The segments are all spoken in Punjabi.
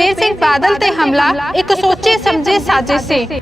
ਸੁਖਬੀਰ ਸਿੰਘ ਬਾਦਲ ਤੇ ਹਮਲਾ, ਇੱਕ ਸੋਚੇ, ਸਮਝੇ ਸਾਜ਼ਿਸ਼ ਸੀ।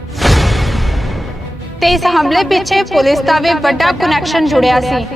ਤੇ ਇਸ ਹਮਲੇ ਪਿੱਛੇ ਪੁਲਿਸ ਦਾ ਵੀ ਵੱਡਾ ਕਨੈਕਸ਼ਨ ਜੁੜਿਆ ਸੀ।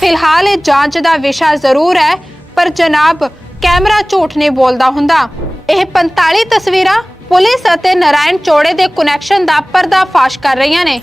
ਫਿਲਹਾਲ ਇਹ ਜਾਂਚ ਦਾ ਵਿਸ਼ਾ ਜ਼ਰੂਰ ਹੈ, ਪਰ ਜਨਾਬ, ਕੈਮਰਾ ਝੂਠ ਨਹੀਂ ਬੋਲਦਾ ਹੁੰਦਾ। ਇਹ 45 ਤਸਵੀਰਾਂ ਪੁਲਿਸ ਅਤੇ ਨਰਾਇਣ ਚੋੜੇ ਦੇ ਕਨੈਕਸ਼ਨ ਦਾ ਪਰਦਾਫਾਸ਼ ਕਰ ਰਹੀਆਂ ਨੇ,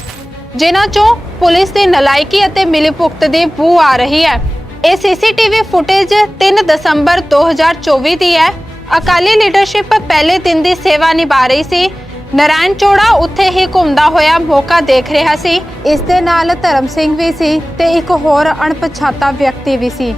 ਜਿਨ੍ਹਾਂ ਚੋਂ ਪੁਲਿਸ ਦੀ ਨਲਾਇਕੀ ਅਤੇ ਮਿਲੀਭੁਗਤ ਦੀ ਬੂ ਆ ਰਹੀ ਹੈ। ਇਹ ਸੀਸੀਟੀਵੀ ਫੁਟੇਜ 3 ਦਸੰਬਰ 2024 ਦੀ ਹੈ। ਅਕਾਲੀ ਲੀਡਰਸ਼ਿਪ ਪਹਿਲੇ ਦਿਨ ਦੀ ਸੇਵਾ ਨਿਭਾ ਰਹੀ ਸੀ। ਨਰਾਇਣ ਚੋੜਾ ਉੱਥੇ ਹੀ ਘੁੰਮਦਾ ਹੋਇਆ ਮੌਕਾ ਦੇਖ ਰਿਹਾ ਸੀ। ਇਸ ਦੇ ਨਾਲ ਧਰਮ ਸਿੰਘ ਵੀ ਸੀ ਤੇ ਇੱਕ ਹੋਰ ਅਣਪਛਾਤਾ ਵਿਅਕਤੀ ਵੀ ਸੀ।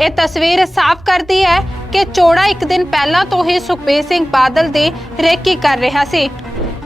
ਇਹ ਤਸਵੀਰ ਸਾਫ਼ ਕਰਦੀ ਹੈ ਕਿ ਚੋੜਾ ਇੱਕ ਦਿਨ ਪਹਿਲਾਂ ਤੋਂ ਹੀ ਸੁਖਬੀਰ ਸਿੰਘ ਬਾਦਲ ਦੀ ਰੇਕੀ ਕਰ ਰਿਹਾ ਸੀ।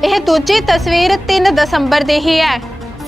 ਇਹ ਦੂਜੀ ਤਸਵੀਰ 3 ਦਸੰਬਰ ਦੀ ਹੀ ਹੈ।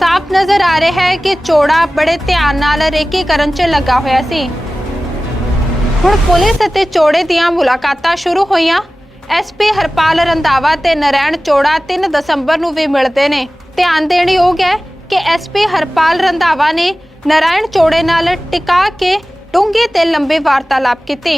ਸਾਫ਼ ਨਜ਼ਰ ਆ ਰਿਹਾ ਹੈ ਕਿ ਚੋੜਾ ਬੜੇ ਧਿਆਨ ਨਾਲ ਰੇਕੀ ਕਰਨ 'ਚ ਲੱਗਾ ਹੋਇਆ ਸੀ। ਹੁਣ ਪੁਲਿਸ ਅਤੇ ਚੋੜੇ ਦੀਆਂ ਮੁਲਾਕਾਤਾਂ ਸ਼ੁਰੂ ਹੋਈਆਂ। ਐਸਪੀ ਹਰਪਾਲ ਰੰਧਾਵਾ ਤੇ ਨਰੈਣ ਚੋੜਾ 3 ਦਸੰਬਰ ਨੂੰ ਵੀ ਮਿਲਦੇ ਨੇ। ਧਿਆਨ ਦੇਣ ਯੋਗ ਹੈ ਕਿ ਐਸਪੀ ਹਰਪਾਲ ਰੰਧਾਵਾ ਨੇ ਨਰਾਇਣ ਚੋੜੇ ਨਾਲ ਟਿਕਾ ਕੇ ਡੂੰਘੀ ਤੇ ਲੰਬੀ ਵਾਰਤਾਲਾਪ ਕੀਤੀ।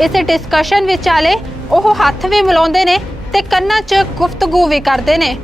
ਇਸ ਡਿਸਕਸ਼ਨ ਵਿਚਾਲੇ ਉਹ ਹੱਥ ਵੀ ਮਿਲਾਉਂਦੇ ਨੇ ਤੇ ਕੰਨਾਂ 'ਚ ਗੁਫ਼ਤਗੂ ਵੀ ਕਰਦੇ ਨੇ।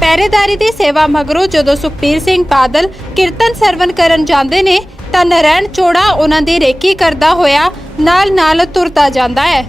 ਪਹਿਰੇਦਾਰੀ ਦੀ ਸੇਵਾ ਮਗਰੋਂ ਜਦੋਂ ਸੁਖਬੀਰ ਸਿੰਘ ਬਾਦਲ ਕੀਰਤਨ ਸਰਵਨ ਕਰਨ ਜਾਂਦੇ ਨੇ, ਤਾਂ ਨਰੈਣ ਚੋੜਾ ਉਹਨਾਂ ਦੀ ਰੇਕੀ ਕਰਦਾ ਹੋਇਆ ਨਾਲ-ਨਾਲ ਤੁਰਦਾ ਜਾਂਦਾ ਹੈ।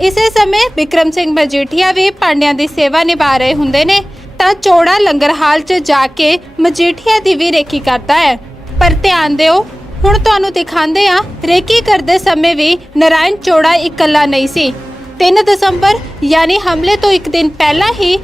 ਇਸੇ ਸਮੇਂ ਵਿਕਰਮ ਸਿੰਘ ਮਜੀਠੀਆ ਵੀ ਪਾਂਡਿਆਂ ਦੀ ਸੇਵਾ ਨਿਭਾ ਰਹੇ ਹੁੰਦੇ ਨੇ, ਤਾਂ ਚੋੜਾ ਲੰਗਰ ਹਾਲ 'ਚ ਜਾ ਕੇ ਮਜੀਠੀਆ ਦੀ ਵੀ ਰੇਕੀ ਕਰਦਾ ਹੈ। ਪਰ ਧਿਆਨ ਦਿਓ, ਹੁਣ ਤੁਹਾਨੂੰ ਦਿਖਾਉਂਦੇ ਆ ਰੇਕੀ ਕਰਦੇ ਸਮੇਂ ਵੀ ਨਰਾਇਣ ਚੋੜਾ ਇਕੱਲਾ ਨਹੀਂ ਸੀ। 3 ਦਸੰਬਰ, ਯਾਨੀ ਹਮਲੇ ਤੋਂ ਇੱਕ ਦਿਨ ਪਹਿਲਾਂ ਹੀ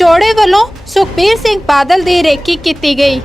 ਚੋੜੇ ਵੱਲੋਂ ਸੁਖਬੀਰ ਸਿੰਘ ਬਾਦਲ ਦੀ ਰੇਕੀ ਕੀਤੀ ਗਈ।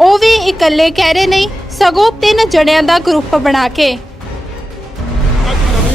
ਉਹ ਵੀ ਇਕੱਲੇ ਕਹਿ ਰਹੇ ਨਹੀਂ, ਸਗੋਂ ਤਿੰਨ ਜਣਿਆਂ ਦਾ ਗਰੁੱਪ ਬਣਾ ਕੇ।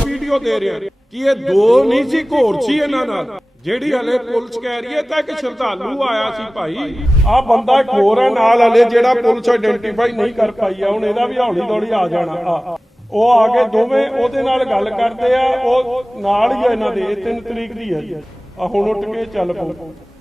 ਵੀਡੀਓ ਦੇ ਰਿਹਾ ਕਿ ਇਹ ਦੋ ਨਹੀਂ ਸੀ ਘੋਰ ਸੀ ਇਹਨਾਂ ਨਾਲ। ਜਿਹੜੀ ਹਲੇ ਪੁਲਿਸ ਕਹਿ ਰਹੀ ਹੈ, ਤਾਂ ਇੱਕ ਸ਼ਰਧਾਲੂ ਆਇਆ ਸੀ ਭਾਈ। ਆ ਬੰਦਾ ਇੱਕ ਹੈ, ਨਾਲ ਹਲੇ ਜਿਹੜਾ ਪੁਲਿਸ ਆਇਡੈਂਟੀਫਾਈ ਨਹੀਂ ਕਰ ਪਾਈ ਆ, ਹੁਣ ਇਹਦਾ ਵੀ ਹੌਲੀ ਦੌੜੀ ਆ ਜਾਣਾ। ਆ ਉਹ ਆ ਕੇ ਦੋਵੇਂ ਉਹਦੇ ਨਾਲ ਗੱਲ ਕਰਦੇ ਆ, ਉਹ ਨਾਲ ਹੀ ਇਹਨਾਂ ਦੇ 3 ਤਰੀਕ ਦੀ ਹੈ ਆ ਹੁਣ ਉੱਠ ਕੇ ਚੱਲ ਪਓ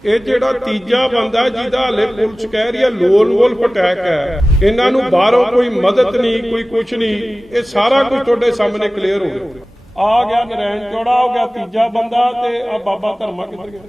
ਇਹ ਜਿਹੜਾ ਤੀਜਾ ਬੰਦਾ ਜਿਹਦਾ ਹਲੇ ਪੁਲਿਸ ਕਹਿ ਰਹੀ ਹੈ ਲੋਨ ਵੋਲ ਅਟੈਕ ਹੈ, ਇਹਨਾਂ ਨੂੰ ਬਾਹਰੋਂ ਕੋਈ ਮਦਦ ਨਹੀਂ, ਕੋਈ ਕੁਝ ਨਹੀਂ, ਇਹ ਸਾਰਾ ਕੁਝ ਤੁਹਾਡੇ ਸਾਹਮਣੇ ਕਲੀਅਰ ਹੋ ਗਿਆ। ਆ ਗਿਆ ਨਰੈਣ ਚੌੜਾ ਹੋ ਗਿਆ ਤੀਜਾ ਬੰਦਾ ਤੇ ਆ ਬਾਬਾ ਧਰਮਾ ਕਿੱਧਰ ਗਿਆ?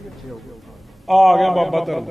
ਆ ਗਿਆ ਬਾਬਾ ਧਰਮ।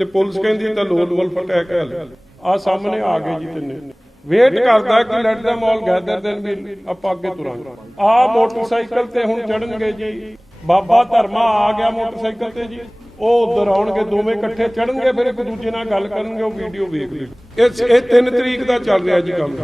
ਤੇ ਪੁਲਿਸ ਕਹਿੰਦੀ ਤਾਂ ਲੋਨ ਵੋਲਫ ਅਟੈਕ ਹੈ ਆ ਸਾਹਮਣੇ ਆ ਗਏ ਜੀ ਤਿੰਨੇ। ਵੇਟ ਕਰਦਾ ਕਿ let them all gather then ਵੀ ਆਪਾਂ ਅੱਗੇ ਤੁਰਾਂਗੇ। ਆ ਮੋਟਰਸਾਈਕਲ ਤੇ ਹੁਣ ਚੜਨਗੇ ਜੀ। ਬਾਬਾ ਧਰਮਾ ਆ ਗਿਆ ਮੋਟਰਸਾਈਕਲ ਤੇ ਜੀ। ਉਹ ਉਧਰ ਆਉਣਗੇ, ਦੋਵੇਂ ਇਕੱਠੇ ਚੜਨਗੇ ਫਿਰ ਇੱਕ ਦੂਜੇ ਨਾਲ ਗੱਲ ਕਰਨਗੇ, ਉਹ ਵੀਡੀਓ ਵੇਖ ਲਿਓ ਇਹ ਇਹ 3 ਤਰੀਕ ਦਾ ਚੱਲ ਰਿਹਾ ਜੀ ਕੰਮ।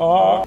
ਆ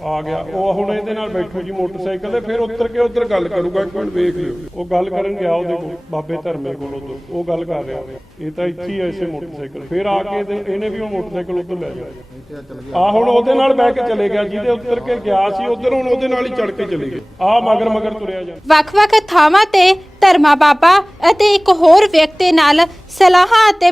ਆ ਗਿਆ। ਉਹ ਹੁਣ ਇਹਦੇ ਨਾਲ ਬੈਠੋ ਜੀ ਮੋਟਰਸਾਈਕਲ ਤੇ, ਫਿਰ ਉੱਤਰ ਕੇ ਉੱਧਰ ਗੱਲ ਕਰੂਗਾ। ਇੱਕ ਮਿੰਟ ਵੇਖ ਲਿਓ। ਉਹ ਗੱਲ ਕਰਨ ਗਿਆ ਉਹਦੇ ਕੋਲ, ਬਾਬੇ ਧਰਮੇ ਕੋਲ ਉਧਰ। ਉਹ ਗੱਲ ਕਰ ਰਿਹਾ। ਇਹ ਤਾਂ ਇੱਥੇ ਹੀ ਐ ਮੋਟਰਸਾਈਕਲ। ਫਿਰ ਆ ਕੇ ਇਹਨੇ ਵੀ ਉਹ ਮੋਟਰਸਾਈਕਲ ਉੱਧਰ ਲੈ ਜਾਇਆ। ਆ ਹੁਣ ਉਹਦੇ ਨਾਲ ਬਹਿ ਕੇ ਚਲੇ ਗਿਆ ਜਿਹਦੇ ਉੱਤਰ ਕੇ ਗਿਆ ਸੀ, ਉਧਰ ਹੁਣ ਉਹਦੇ ਨਾਲ ਹੀ ਚੜ ਕੇ ਚਲੇ ਗਏ। ਆ ਮਗਰ ਮਗਰ ਤੁਰਿਆ ਜਾ ਵੱਖ-ਵੱਖ ਥਾਵਾਂ ਤੇ ਧਰਮਾ ਬਾਬਾ ਅਤੇ ਇੱਕ ਹੋਰ ਵਿਅਕਤੀ ਨਾਲ ਸਲਾਹਾਂ ਅਤੇ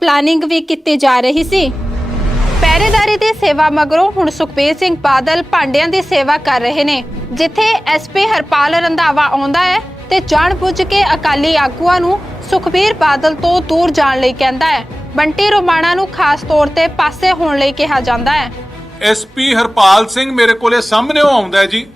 ਪਲਾਨਿੰਗ ਵੀ ਕੀਤੀ ਜਾ ਰਹੀ ਸੀ। ਪਹਿਰੇਦਾਰੀ ਦੀ ਸੇਵਾ ਮਗਰੋਂ ਹੁਣ ਸੁਖਬੀਰ ਸਿੰਘ ਬਾਦਲ ਭਾਂਡਿਆਂ ਦੀ ਸੇਵਾ ਕਰ ਰਹੇ ਨੇ, ਜਿੱਥੇ ਐਸਪੀ ਹਰਪਾਲ ਰੰਧਾਵਾ ਆਉਂਦਾ ਹੈ ਤੇ ਜਾਣਬੁੱਝ ਕੇ ਅਕਾਲੀ ਆਗੂਆਂ ਨੂੰ ਸੁਖਬੀਰ ਬਾਦਲ ਤੋਂ ਦੂਰ ਜਾਣ ਲਈ ਕਹਿੰਦਾ ਹੈ। ਬੰਟੀ ਰੋਮਾਣਾ ਨੂੰ ਖਾਸ ਤੌਰ ਤੇ ਪਾਸੇ ਹੋਣ ਲਈ ਕਿਹਾ ਜਾਂਦਾ ਹੈ। ਐਸਪੀ ਹਰਪਾਲ ਸਿੰਘ ਮੇਰੇ ਕੋਲੇ ਸਾਹਮਣੇ ਆਉਂਦਾ ਹੈ ਜੀ।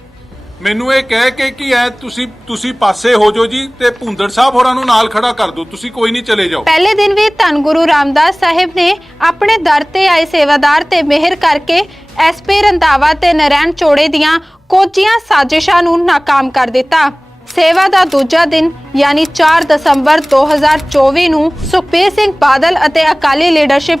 ਮੈਨੂੰ ਇਹ ਕਹਿ ਕੇ ਕਿ ਐ ਤੁਸੀਂ ਤੁਸੀਂ ਪਾਸੇ ਹੋ ਜਾਓ ਜੀ ਤੇ ਭੁੰਦੜ ਸਾਹਿਬ ਹੋਰਾਂ ਨੂੰ ਨਾਲ ਖੜਾ ਕਰ ਦਿਓ। ਤੁਸੀਂ ਕੋਈ ਨਹੀਂ ਚਲੇ ਜਾਓ। ਪਹਿਲੇ ਦਿਨ ਵੀ ਧੰਨ ਗੁਰੂ ਰਾਮਦਾਸ ਸਾਹਿਬ ਨੇ ਆਪਣੇ ਦਰ ਤੇ ਆਏ ਸੇਵਾਦਾਰ ਤੇ ਮਿਹਰ ਕਰਕੇ ਐਸਪੀ ਰੰਧਾਵਾ ਤੇ ਨਰੈਣ ਚੋੜੇ ਦੀਆਂ ਕੋਝੀਆਂ ਸਾਜ਼ਿਸ਼ਾਂ ਨੂੰ ਨਾਕਾਮ ਕਰ ਦਿੱਤਾ। ਸੇਵਾ ਦਾ ਦੂਜਾ ਦਿਨ, ਯਾਨੀ 4 ਦਸੰਬਰ 2024 ਨੂੰ ਸੁਖਬੀਰ ਸਿੰਘ ਬਾਦਲ ਅਤੇ ਅਕਾਲੀ ਲੀਡਰਸ਼ਿਪ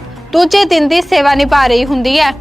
ਦੂਜੇ ਦਿਨ ਦੀ ਸੇਵਾ ਨਿਭਾ ਰਹੀ ਹੁੰਦੀ ਹੈ।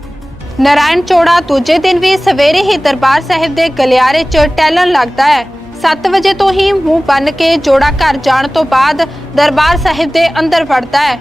ਨਾਰਾਇਣ ਚੋੜਾ ਦੂਜੇ ਦਿਨ ਵੀ ਸਵੇਰੇ ਹੀ ਦਰਬਾਰ ਸਾਹਿਬ ਦੇ ਗਲਿਆਰੇ 'ਚ ਟਹਿਲਣ ਲੱਗਦਾ ਹੈ 7 ਵਜੇ ਤੋਂ ਹੀ ਮੂੰਹ ਬੰਨ ਕੇ ਜੋੜਾ ਘਰ ਜਾਣ ਤੋਂ ਬਾਅਦ ਦਰਬਾਰ ਸਾਹਿਬ ਦੇ ਅੰਦਰ ਵੜਦਾ ਹੈ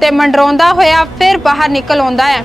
ਤੇ ਮੰਡਰਾਉਂਦਾ ਹੋਇਆ ਫਿਰ ਬਾਹਰ ਨਿਕਲ ਆਉਂਦਾ ਹੈ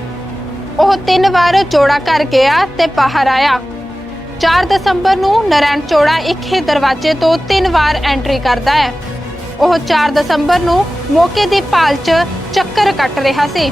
ਉਹ ਤਿੰਨ ਵਾਰ ਜੋੜਾ ਘਰ ਗਿਆ ਤੇ ਬਾਹਰ ਆਇਆ 4 ਦਸੰਬਰ ਨੂੰ ਨਰਾਇਣ ਚੋੜਾ ਇੱਕ ਹੀ ਦਰਵਾਜ਼ੇ ਤੋਂ ਤਿੰਨ ਵਾਰ ਐਂਟਰੀ ਕਰਦਾ ਹੈ ਉਹ 4 ਦਸੰਬਰ ਨੂੰ ਮੌਕੇ ਦੀ ਭਾਲ 'ਚ ਚੱਕਰ ਕੱਟ ਰਿਹਾ ਸੀ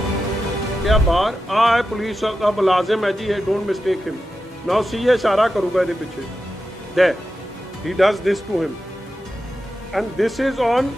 ਗਿਆ ਬਾਹਰ? ਆ ਹੈ ਪੁਲਿਸ ਦਾ ਮੁਲਾਜ਼ਮ ਹੈ ਜੀ, ਇਹ don't mistake him now see, ਇਹ ਇਸ਼ਾਰਾ ਕਰੂਗਾ ਇਹਦੇ ਪਿੱਛੇ। Then he does this to him and this is on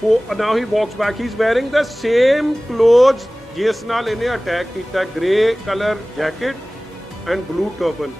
phone now he walks back he is wearing the same clothes ਜਿਸ ਨਾਲ ਇਹਨੇ ਅਟੈਕ ਕੀਤਾ grey colour jacket and blue turban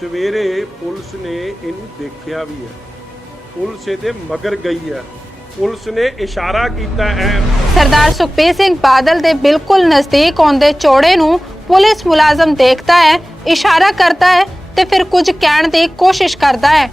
ਸਵੇਰੇ ਪੁਲਿਸ ਨੇ ਇਹਨੂੰ ਦੇਖਿਆ ਵੀ ਹੈ ਪੁਲਿਸ ਇਹਦੇ ਮਗਰ ਗਈ ਹੈ ਪੁਲਿਸ ਨੇ ਇਸ਼ਾਰਾ ਕੀਤਾ ਹੈ ਸਰਦਾਰ ਸੁਖਬੀਰ ਸਿੰਘ ਬਾਦਲ ਦੇ ਬਿਲਕੁਲ ਨਜ਼ਦੀਕ ਆਉਂਦੇ ਚੋੜੇ ਨੂੰ ਪੁਲਿਸ ਮੁਲਾਜ਼ਮ ਦੇਖਦਾ ਹੈ, ਇਸ਼ਾਰਾ ਕਰਦਾ ਹੈ ਤੇ ਫਿਰ ਕੁਝ ਕਹਿਣ ਦੀ ਕੋਸ਼ਿਸ਼ ਕਰਦਾ ਹੈ।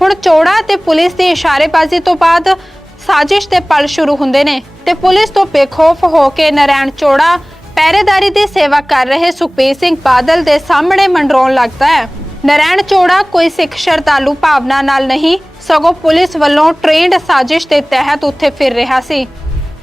ਹੁਣ ਚੋੜਾ ਤੇ ਪੁਲਿਸ ਦੀ ਇਸ਼ਾਰੇਬਾਜ਼ੀ ਤੋਂ ਬਾਅਦ ਸਾਜ਼ਿਸ਼ ਦੇ ਪਲ ਸ਼ੁਰੂ ਹੁੰਦੇ ਨੇ ਤੇ ਪੁਲਿਸ ਤੋਂ ਬੇਖੌਫ ਹੋ ਕੇ ਨਰੈਣ ਚੋੜਾ ਪਹਿਰੇਦਾਰੀ ਦੀ ਸੇਵਾ ਕਰ ਰਹੇ ਸੁਖਬੀਰ ਸਿੰਘ ਬਾਦਲ ਦੇ ਸਾਹਮਣੇ ਮੰਡਰਾਉਣ ਲੱਗਦਾ ਹੈ। ਨਰੈਣ ਚੋੜਾ ਕੋਈ ਸਿੱਖ ਸ਼ਰਧਾਲੂ ਭਾਵਨਾ ਨਾਲ ਨਹੀਂ, ਸਗੋਂ ਪੁਲਿਸ ਵੱਲੋਂ ਟ੍ਰੇਨਡ ਸਾਜ਼ਿਸ਼ ਦੇ ਤਹਿਤ ਉੱਥੇ ਫਿਰ ਰਿਹਾ ਸੀ।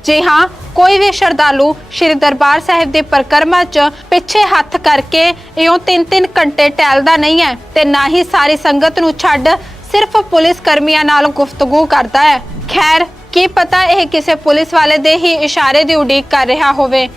ਜੀ ਹਾਂ, ਕੋਈ ਵੀ ਸ਼ਰਧਾਲੂ ਸ਼੍ਰੀ ਦਰਬਾਰ ਸਾਹਿਬ ਦੀ ਪਰਿਕਰਮਾ 'ਚ ਪਿੱਛੇ ਹੱਥ ਕਰਕੇ ਇਉਂ 3-3 ਘੰਟੇ ਟਹਿਲਦਾ ਨਹੀਂ ਹੈ ਤੇ ਨਾ ਹੀ ਸਾਰੀ ਸੰਗਤ ਨੂੰ ਛੱਡ ਸਿਰਫ ਪੁਲਿਸ ਕਰਮੀਆਂ ਨਾਲ ਗੁਫ਼ਤਗੂ ਕਰਦਾ ਹੈ। ਖੈਰ, ਕੀ ਪਤਾ ਇਹ ਕਿਸੇ ਪੁਲਿਸ ਵਾਲੇ ਦੇ ਹੀ ਇਸ਼ਾਰੇ ਦੀ ਉਡੀਕ ਕਰ ਰਿਹਾ ਹੋਵੇ।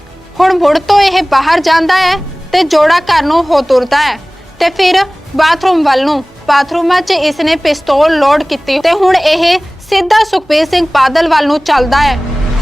ਹੁਣ ਮੁੜ ਤੋਂ ਇਹ ਬਾਹਰ ਜਾਂਦਾ ਹੈ ਤੇ ਜੋੜਾ ਘਰ ਨੂੰ ਹੋ ਤੁਰਦਾ ਹੈ ਤੇ ਫਿਰ ਬਾਥਰੂਮ ਵੱਲ ਨੂੰ। ਬਾਥਰੂਮਾਂ 'ਚ ਇਸ ਨੇ ਪਿਸਤੌਲ ਲੋਡ ਕੀਤੀ ਤੇ ਹੁਣ ਇਹ ਸਿੱਧਾ ਸੁਖਬੀਰ ਸਿੰਘ ਬਾਦਲ ਵੱਲ ਨੂੰ ਚੱਲਦਾ ਹੈ।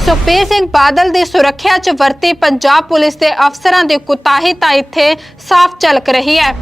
ਸੁਖਬੀਰ ਸਿੰਘ ਬਾਦਲ ਦੀ ਸੁਰੱਖਿਆ 'ਚ ਵਰਤੀ ਪੰਜਾਬ ਪੁਲਿਸ ਦੇ ਅਫਸਰਾਂ ਦੀ ਕੁਤਾਹੀ ਤਾਂ ਇੱਥੇ ਸਾਫ਼ ਝਲਕ ਰਹੀ ਹੈ।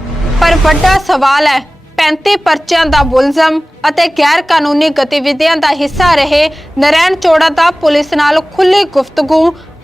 ਪਰ ਵੱਡਾ ਸਵਾਲ ਹੈ 35 ਪਰਚਿਆਂ ਦਾ ਮੁਲਜ਼ਮ ਅਤੇ ਗੈਰ ਕਾਨੂੰਨੀ ਗਤੀਵਿਧੀਆਂ ਦਾ ਹਿੱਸਾ ਰਹੇ ਨਰੈਣ ਚੋੜਾ ਦਾ ਪੁਲਿਸ ਨਾਲ ਖੁੱਲੀ ਗੁਫ਼ਤਗੂ।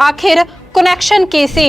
ਆਖਿਰ ਕਨੈਕਸ਼ਨ ਕੀ ਸੀ?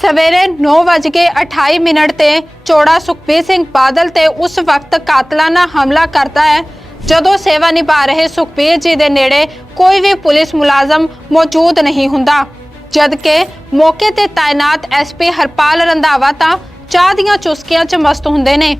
ਸਵੇਰੇ 9:28 ਮਿੰਟ ਤੇ ਚੋੜਾ ਸੁਖਬੀਰ ਸਿੰਘ ਬਾਦਲ ਤੇ ਉਸ ਵਕਤ ਕਾਤਲਾਨਾ ਹਮਲਾ ਕਰਦਾ ਹੈ। ਜਦੋਂ ਸੇਵਾ ਨਿਭਾ ਰਹੇ ਸੁਖਬੀਰ ਜੀ ਦੇ ਨੇੜੇ ਕੋਈ ਵੀ ਪੁਲਿਸ ਮੁਲਾਜ਼ਮ ਮੌਜੂਦ ਨਹੀਂ ਹੁੰਦਾ। ਜਦਕਿ ਮੌਕੇ ਤੇ ਤਾਇਨਾਤ ਐਸਪੀ ਹਰਪਾਲ ਰੰਧਾਵਾ ਤਾਂ ਚਾਹ ਦੀਆਂ ਚੁਸਕੀਆਂ 'ਚ ਮਸਤ ਹੁੰਦੇ ਨੇ।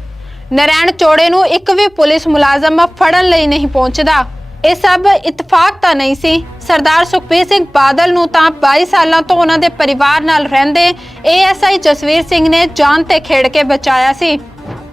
ਨਰੈਣ ਚੋੜੇ ਨੂੰ ਇੱਕ ਵੀ ਪੁਲਿਸ ਮੁਲਾਜ਼ਮ ਫੜਨ ਲਈ ਨਹੀਂ ਪਹੁੰਚਦਾ। ਇਹ ਸਭ ਇਤਫਾਕ ਤਾਂ ਨਹੀਂ ਸੀ। ਸਰਦਾਰ ਸੁਖਬੀਰ ਸਿੰਘ ਬਾਦਲ ਨੂੰ ਤਾਂ 22 ਸਾਲਾਂ ਤੋਂ ਉਹਨਾਂ ਦੇ ਪਰਿਵਾਰ ਨਾਲ ਰਹਿੰਦੇ ਏਐਸਆਈ ਜਸਵੀਰ ਸਿੰਘ ਨੇ ਜਾਨ ਤੇ ਖੇਡ ਕੇ ਬਚਾਇਆ ਸੀ।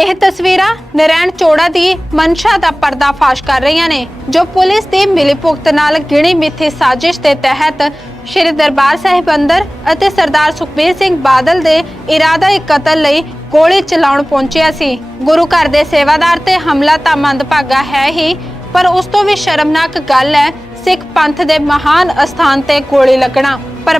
ਇਹ ਤਸਵੀਰਾਂ ਨਰੈਣ ਚੋੜਾ ਦੀ ਮਨਸ਼ਾ ਦਾ ਪਰਦਾਫਾਸ਼ ਕਰ ਰਹੀਆਂ ਨੇ, ਜੋ ਪੁਲਿਸ ਦੀ ਮਿਲੀਭੁਗਤ ਨਾਲ ਗਿਣੀ ਮਿੱਥੀ ਸਾਜ਼ਿਸ਼ ਦੇ ਤਹਿਤ ਸ਼੍ਰੀ ਦਰਬਾਰ ਸਾਹਿਬ ਅੰਦਰ ਅਤੇ ਸਰਦਾਰ ਸੁਖਬੀਰ ਸਿੰਘ ਬਾਦਲ ਦੇ ਇਰਾਦਾ ਕਤਲ ਲਈ ਗੋਲੀ ਚਲਾਉਣ ਪਹੁੰਚਿਆ ਸੀ। ਗੁਰੂ ਘਰ ਦੇ ਸੇਵਾਦਾਰ ਤੇ ਹਮਲਾ ਤਾਂ ਮੰਦਭਾਗਾ ਹੈ ਹੀ, ਪਰ ਉਸ ਤੋਂ ਵੀ ਸ਼ਰਮਨਾਕ ਗੱਲ ਹੈ ਸਿੱਖ ਪੰਥ ਦੇ ਮਹਾਨ ਅਸਥਾਨ ਤੇ ਗੋਲੀ ਲੱਗਣਾ। ਪਰ